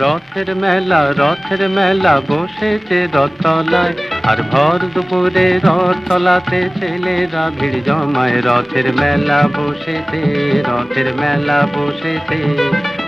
রথের মেলা রথের মেলা বসেছে রথতলায়। আর ভর দুপুরে রথ তলাতে ছেলেরা ভিড় জমায়। রথের মেলা বসেছে, রথের মেলা বসেছে।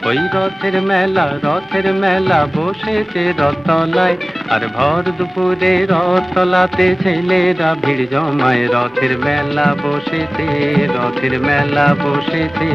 ওই রথের মেলা রথের মেলা বসেছে রথতলায়। আর ভর দুপুরে রথ তলাতে ছেলেরা ভিড় জমায়। রথের মেলা বসেছে, রথের মেলা বসেছে।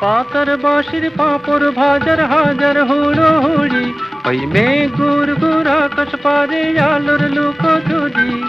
পাতার বাঁশির পাঁপড় ভাজার হাজার হুড়ো হুড়ি। ওই মেয়ে গুড় গুড় আকাশ পারে আলোর লুক চুরি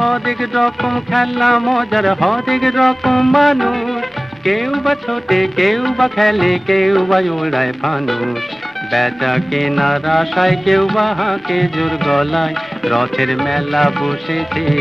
হরেক রকম খেলা মজার হরেক রকম মানুষ। কেউ বা ছোটে, কেউ বা খেলে, কেউ বা ওড়ায় ফানুষ। বেচা কেনার আশায় কেউ বা হাঁকে জোর গলায়। রথের মেলা বসেছে।